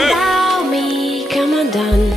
Allow me, come undone.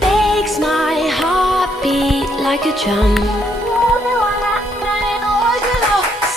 Makes my heart beat like a drum.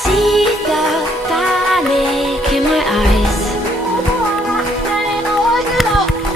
See the panic in my eyes.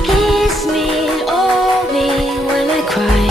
Kiss me, hold me when I cry.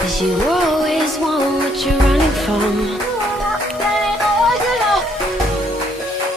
Cause you always want what you're running from.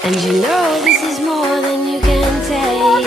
And you know this is more than you can take.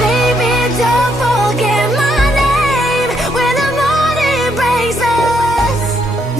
Baby, don't forget my name when the morning breaks us.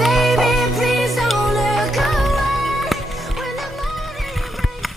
Baby, please don't look away when the morning breaks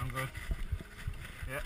I'm good. Yeah.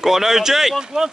Go! Go on, OJ. Baby,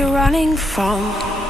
you're running from.